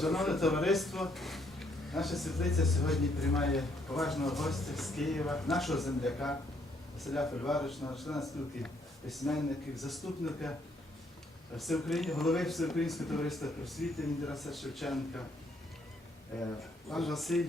Шановне товариство, наша світлиця сьогодні приймає поважного гостя з Києва, нашого земляка Василя Фольваричного, члена спілки письменників, заступника Всеукраїн... голови Всеукраїнського товариства просвіти імені Шевченка. Е, Пан Василь,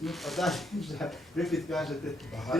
ну, а далі вже ви підкажете. Багато.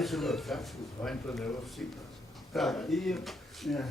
Так, і е,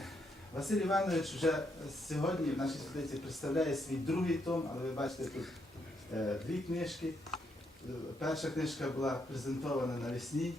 Василь Іванович вже сьогодні в нашій світлиці представляє свій другий том, але ви бачите тут е, дві книжки. Перша книжка була презентована навесні.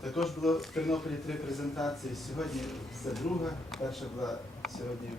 Також було в Тернополі три презентації. Сьогодні це друга. Перша була сьогодні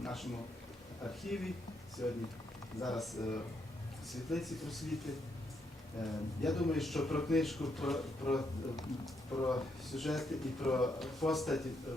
в нашому архіві. Сьогодні зараз е, в світлиці просвіти. Е, Я думаю, що про книжку, про, про, про сюжети і про постать е,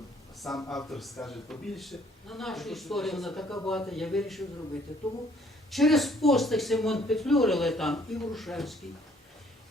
сам автор скаже побільше. На нашу історію вона така багата, я вирішив зробити. Тому через постать Симон Петлюрили там і Грушевський,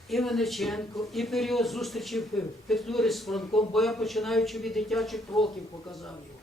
і Вениченко, і період зустрічі Петлюри з Франком, бо я починаючи від дитячих років показав його.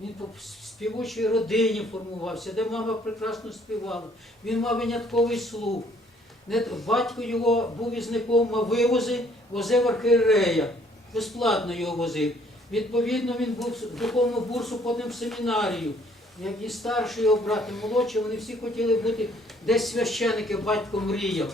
Він по співочій родині формувався, де мама прекрасно співала. Він мав винятковий слух. Батько його був візником, мав вивози, возив архієрея, безплатно його возив. Відповідно, він був духовну бурсу, потім в семінарію. Як і старший його брат, і молодший, вони всі хотіли бути десь священики, батько мріяв.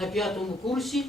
На п'ятому курсі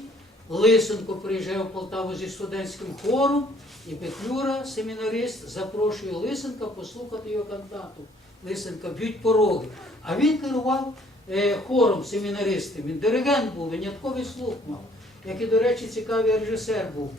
Лисенко приїжджає в Полтаву зі студентським хором, і Петлюра, семінарист, запрошує Лисенка послухати його кантату. Лисенка б'ють пороги. А він керував е, хором семінаристів. Він диригент був, винятковий слух мав, як і, до речі, цікавий режисер був.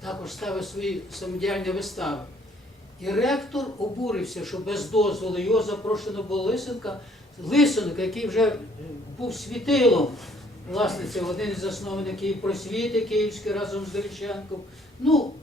Також ставив свої самодіяльні вистави. І ректор обурився, що без дозволу його запрошено було Лисенка. Лисенко, який вже е, був світилом, власне, це один із засновників просвіти Київської разом з Доріченком. Ну,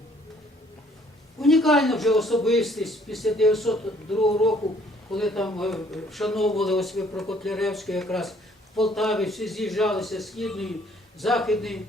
унікальна вже особистість після 902 року, коли там е, вшановували ось ви про Котляревську якраз в Полтаві, всі з'їжджалися східної, західної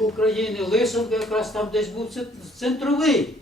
України. Лисенко якраз там десь був центровий.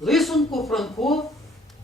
Лисенко, Франко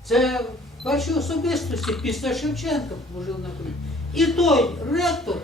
це перші особистості після Шевченка служив на Київ. І той ректор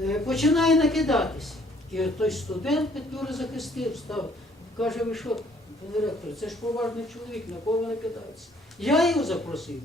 е, починає накидатися. І той студент Петлюри захистив, став, каже, ви що, пане ректор, це ж поважний чоловік, на кого накидається? Я його запросив.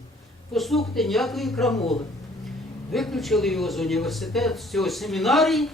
Послухайте, ніякої крамоли. Виключили його з університету, з цього семінарії,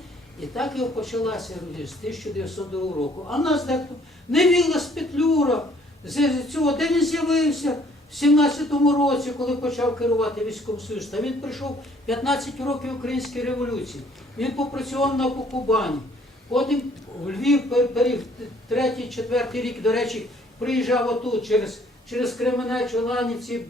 і так його почалася з 1902 року. А нас дехто не з Петлюра, з цього, де він з'явився в 17-му році, коли почав керувати військовим Союзом. Та він прийшов 15 років Української революції. Він попрацював на Кубані. Потім в Львів пер- перів третій, четвертий рік, до речі, приїжджав отут через, через Кременець, Ланівці,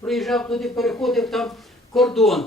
приїжджав туди, переходив там кордон.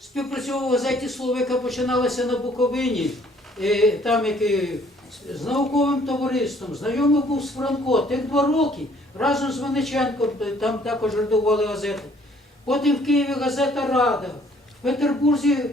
Співпрацював в газеті Слово, яка починалася на Буковині, там як з науковим товариством, знайомий був з Франко, тих два роки, разом з Вениченком, там також редагували газети. Потім в Києві газета Рада, в Петербурзі е,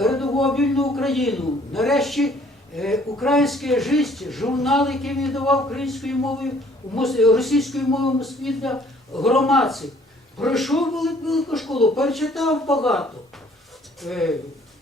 редагував вільну Україну. Нарешті е, українське життя, журнал, який він давав українською мовою, російською мовою Москві для громадців. Пройшов велику школу, перечитав багато. Е,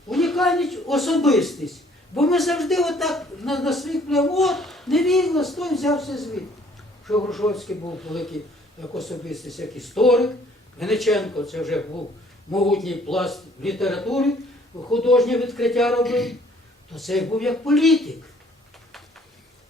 унікальність особистість. Бо ми завжди отак на, на своїх плям, от, не вірно, той взявся звідти. Що Грушовський був великий як особистість, як історик, Вениченко це вже був могутній пласт в літературі, художнє відкриття робив, то це був як політик.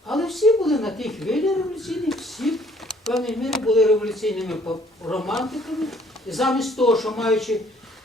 Але всі були на тій хвилі революційній, всі в певній мірі були революційними романтиками. І замість того, що маючи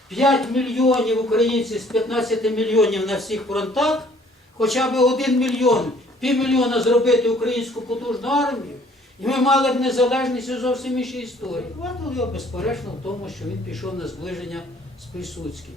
5 мільйонів українців з 15 мільйонів на всіх фронтах, хоча б 1 мільйон, півмільйона зробити українську потужну армію, і ми мали б незалежність і зовсім інші історії. Хватило його безперечно в тому, що він пішов на зближення з Пільсудським.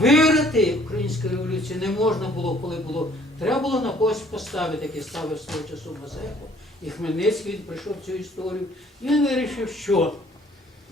Вирити українську революцію не можна було, коли було. Треба було на когось поставити, який ставив свого часу Мазепу. І Хмельницький він прийшов цю історію. І він вирішив, що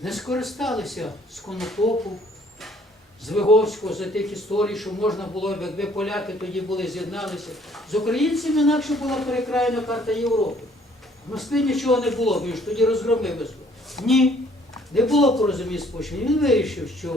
не скористалися з конотопу, з Виговського, з тих історій, що можна було, якби поляки тоді були з'єдналися. З українцями інакше була перекраєна карта Європи. В Москві нічого не було, він ж тоді розгромив Ні, не було порозуміння спочинення. Він вирішив, що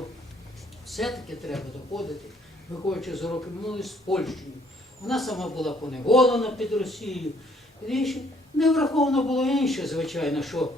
все-таки треба доходити, виходячи з уроків минулої з Польщею. Вона сама була поневолена під Росією. Не враховано було інше, звичайно, що,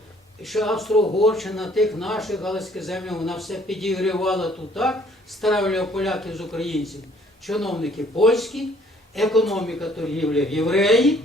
що Австро-Угорщина, тих наших галицьких землях, вона все підігрівала тут так, стравлювала поляків з українців, чиновники польські, економіка торгівля євреї.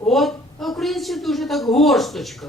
От, а українці дуже так горсточка.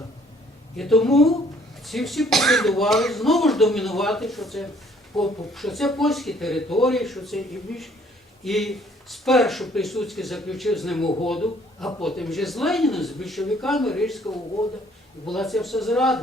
І тому ці всі претендували знову ж домінувати, що це, що це польські території, що це і більш. І спершу Писуцький заключив з ним угоду, а потім вже з Леніном, з більшовиками Рижська угода. Була ця вся зрада.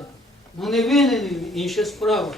Ну не винен інша справа.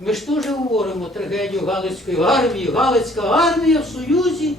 Ми ж теж говоримо трагедію Галицької армії. Галицька армія в Союзі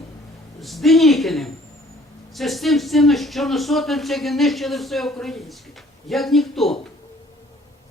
з Денікіним. Це з тим, з цим чорносотенцем, які нищили все українське. Як ніхто.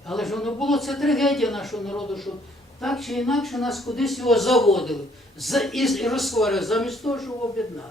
Але ж воно було це трагедія нашого народу, що так чи інакше нас кудись його заводили за- і, і розсварили, замість того, щоб об'єднали.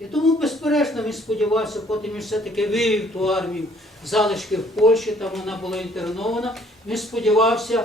І тому, безперечно, він сподівався, потім він все-таки вивів ту армію залишки в Польщі, там вона була інтернована. Він сподівався,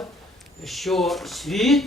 що світ,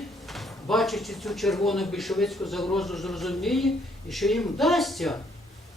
бачачи цю червону більшовицьку загрозу, зрозуміє, і що їм вдасться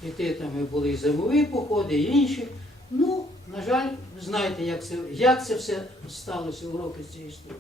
іти там і були і зимові походи, і інші. Ну, на жаль, ви знаєте, як це, як це все сталося в роки цієї історії.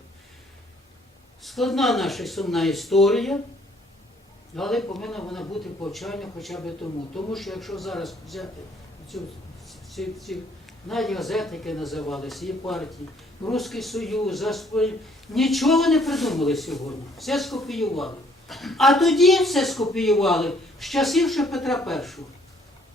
Складна наша сумна історія, але повинна вона бути повчальна хоча б тому. Тому що якщо зараз взяти цю, ці, ці навіть газети, які називалися, і партії, Руський Союз, Заспо- нічого не придумали сьогодні. Все скопіювали. А тоді все скопіювали з часів ще Петра І.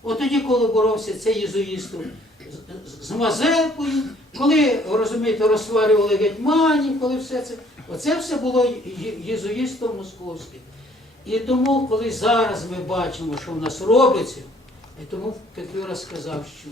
От тоді, коли боровся цей єзуїстом з Мазепою, коли, розумієте, розсварювали гетьманів, коли все це. Оце все було єзуїстом московським. І тому, коли зараз ми бачимо, що в нас робиться, і тому Петлюра сказав, що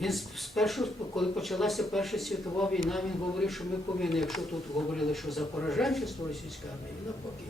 він спершу, коли почалася Перша світова війна, він говорив, що ми повинні, якщо тут говорили, що за пораженчество російська армія, він навпаки.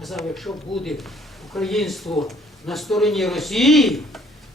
Казав, якщо буде українство на стороні Росії,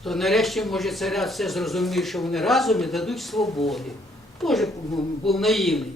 то нарешті може царя все зрозуміє, що вони разом і дадуть свободи. Теж був наївний.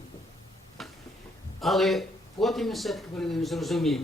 Але потім все-таки зрозумів,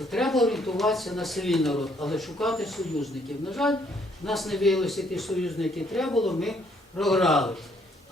що треба орієнтуватися на свій народ, але шукати союзників. На жаль, в нас не виявилися ті союзники, треба було, ми програли.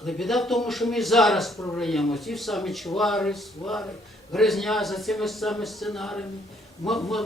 Але біда в тому, що ми зараз програємо ті самі чвари, свари, гризня за цими самими сценаріями,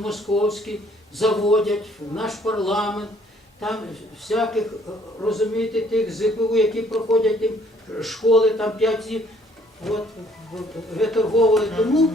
московські заводять в наш парламент, там всяких, е, розумієте, тих ЗПУ, які проходять тим школи, там п'ять от, виторговували. Тому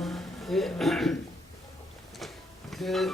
е,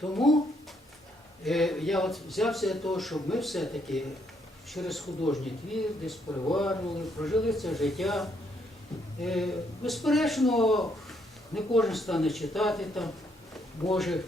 Тому е, я от взявся до того, щоб ми все-таки через художній твір десь переварювали, прожили це життя. Е, безперечно, не кожен стане читати там, може,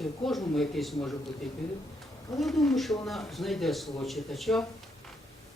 в кожному якийсь може бути період. Але я думаю, що вона знайде свого читача.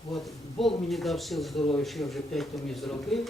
От, Бог мені дав сил здоров'я, що я вже п'ять томів зробив.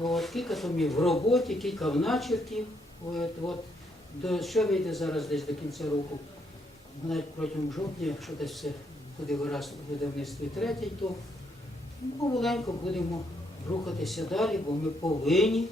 От, кілька томів в роботі, кілька в начерків. От, от, до, що вийде зараз десь до кінця року, навіть протягом жовтня, якщо десь все буде вираз у видавництві третій, то помаленьку будемо рухатися далі, бо ми повинні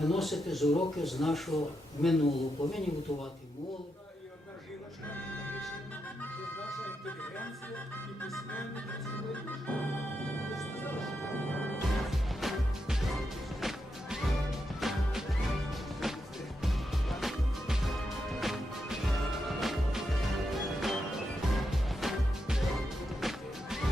виносити з уроків з нашого минулого, повинні готувати молодь.